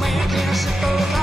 way it is supposed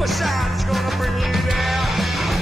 Suicide's gonna bring you down.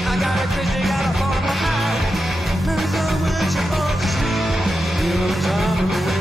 I got a crazy out of my mind. Maybe I will you fall sleep You know, time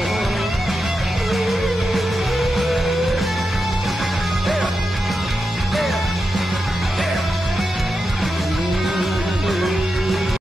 soul.